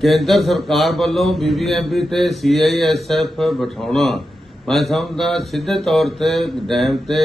ਕੇਂਦਰ ਸਰਕਾਰ ਵੱਲੋਂ ਬੀਬੀਐਮਬੀ ਤੇ ਸੀਆਈਐਸਐਫ ਬਿਠਾਉਣਾ। ਮੈਂ ਸਮਝਦਾ ਸਿੱਧੇ ਤੌਰ ਤੇ ਡੈਮ ਤੇ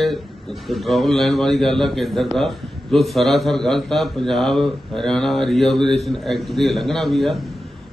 ਕੰਟਰੋਲ ਲੈਣ ਵਾਲੀ ਗੱਲ ਆ ਕੇਂਦਰ ਦਾ। ਜੋ ਸਰਾਸਰ ਗਲਤ ਆ, ਪੰਜਾਬ ਹਰਿਆਣਾ ਰੀਆਰਗੇਨਾਈਜੇਸ਼ਨ ਐਕਟ ਦੀ ਉਲੰਘਣਾ ਵੀ ਆ।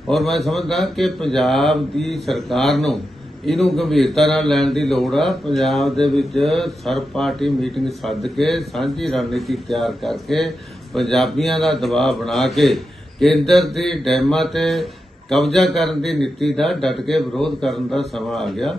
ਔਰ ਮੈਂ ਸਮਝਦਾ ਕਿ ਪੰਜਾਬ ਦੀ ਸਰਕਾਰ ਨੂੰ ਇਹਨੂੰ ਗੰਭੀਰਤਾ ਨਾਲ ਲੈਣ ਦੀ ਲੋੜ ਆ। ਪੰਜਾਬ ਦੇ ਵਿੱਚ ਸਰਬ ਪਾਰਟੀ ਮੀਟਿੰਗ ਸੱਦ ਕੇ, ਸਾਂਝੀ ਰਣਨੀਤੀ ਤਿਆਰ ਕਰਕੇ ਪੰਜਾਬੀਆਂ ਦਾ ਦਬਾਅ ਬਣਾ ਕੇ ਕੇਂਦਰ ਦੀ ਡੈਮਾਂ ਤੇ ਕਬਜ਼ਾ ਕਰਨ ਦੀ ਨੀਤੀ ਦਾ ਡਟ ਕੇ ਵਿਰੋਧ ਕਰਨ ਦਾ ਸਮਾਂ ਆ ਗਿਆ।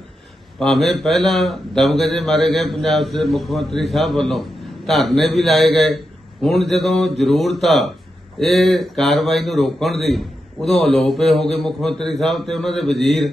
ਭਾਵੇਂ ਪਹਿਲਾਂ ਦਮਗਜੇ ਮਾਰੇ ਗਏ ਪੰਜਾਬ ਦੇ ਮੁੱਖ ਮੰਤਰੀ ਸਾਹਿਬ ਵੱਲੋਂ, ਧਰਨੇ ਵੀ ਲਾਏ ਗਏ। ਹੁਣ ਜਦੋਂ ਜ਼ਰੂਰਤ ਆ, ਇਹ ਕਾਰਵਾਈ ਨੂੰ ਰੋਕਣ ਦੀ, ਉਦੋਂ ਅਲੋਪੇ ਹੋ ਗਏ ਮੁੱਖ ਮੰਤਰੀ ਸਾਹਿਬ ਤੇ ਉਹਨਾਂ ਦੇ ਵਜ਼ੀਰ।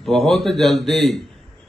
ਬਹੁਤ ਜਲਦੀ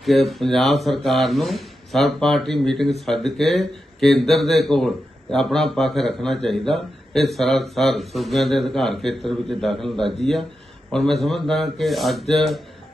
ਕਿ ਪੰਜਾਬ ਸਰਕਾਰ ਨੂੰ ਸਰਬ ਪਾਰਟੀ ਮੀਟਿੰਗ ਸੱਦ ਕੇ ਕੇਂਦਰ ਦੇ ਕੋਲ ਆਪਣਾ ਪੱਖ ਰੱਖਣਾ ਚਾਹੀਦਾ। ਇਹ ਸਰਾਸਰ ਸੂਬਿਆਂ ਦੇ ਅਧਿਕਾਰ ਖੇਤਰ ਵਿੱਚ ਦਖਲਅੰਦਾਜ਼ੀ ਆ। ਔਰ ਮੈਂ ਸਮਝਦਾ ਕਿ ਅੱਜ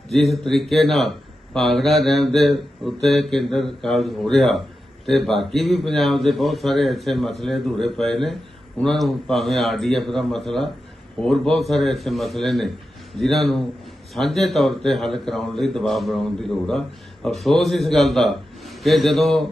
ਜਿਸ ਤਰੀਕੇ ਨਾਲ ਭਾਂਗੜਾ ਡੈਮ ਦੇ ਉੱਤੇ ਕੇਂਦਰ ਕਾਬਜ ਹੋ ਰਿਹਾ ਤੇ ਬਾਕੀ ਵੀ ਪੰਜਾਬ ਦੇ ਬਹੁਤ ਸਾਰੇ ਐਸੇ ਮਸਲੇ ਅਧੂਰੇ ਪਏ ਨੇ, ਉਹਨਾਂ ਨੂੰ ਭਾਵੇਂ ਆਰਡੀਐਫ ਦਾ ਮਸਲਾ, ਹੋਰ ਬਹੁਤ ਸਾਰੇ ਐਸੇ ਮਸਲੇ ਨੇ ਜਿਨ੍ਹਾਂ ਨੂੰ ਸਾਂਝੇ ਤੌਰ ਤੇ ਹੱਲ ਕਰਾਉਣ ਲਈ ਦਬਾਅ ਬਣਾਉਣ ਦੀ ਲੋੜ ਆ। ਅਫਸੋਸ ਇਸ ਗੱਲ ਦਾ ਕਿ ਜਦੋਂ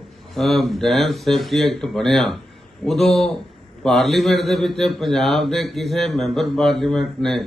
ਡੈਮ ਸੇਫਟੀ ਐਕਟ ਬਣਿਆ ਉਦੋਂ ਪਾਰਲੀਮੈਂਟ ਦੇ ਵਿੱਚ ਪੰਜਾਬ ਦੇ ਕਿਸੇ ਮੈਂਬਰ ਪਾਰਲੀਮੈਂਟ ਨੇ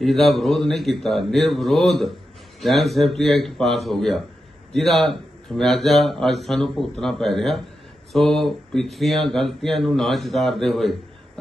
ਇਹਦਾ ਵਿਰੋਧ ਨਹੀਂ ਕੀਤਾ। ਨਿਰਵਿਰੋਧ ਡੈਮ ਸੇਫਟੀ ਐਕਟ ਪਾਸ ਹੋ ਗਿਆ, ਜਿਹਦਾ ਖਮਿਆਜ਼ਾ ਅੱਜ ਸਾਨੂੰ ਭੁਗਤਣਾ ਪੈ ਰਿਹਾ। ਸੋ ਪਿਛਲੀਆਂ ਗਲਤੀਆਂ ਨੂੰ ਨਾ ਚਿਤਾਰਦੇ ਹੋਏ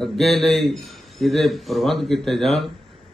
ਅੱਗੇ ਲਈ ਇਹਦੇ ਪ੍ਰਬੰਧ ਕੀਤੇ ਜਾਣ।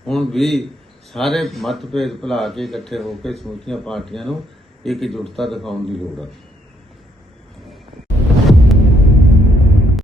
ਹੁਣ ਵੀ ਸਾਰੇ ਮਤਭੇਦ ਭੁਲਾ ਕੇ ਇਕੱਠੇ ਹੋ ਕੇ ਸਮੂਹੀਆਂ ਪਾਰਟੀਆਂ ਨੂੰ ਇੱਕ ਜੁਟਤਾ ਦਿਖਾਉਣ ਦੀ ਲੋੜ ਹੈ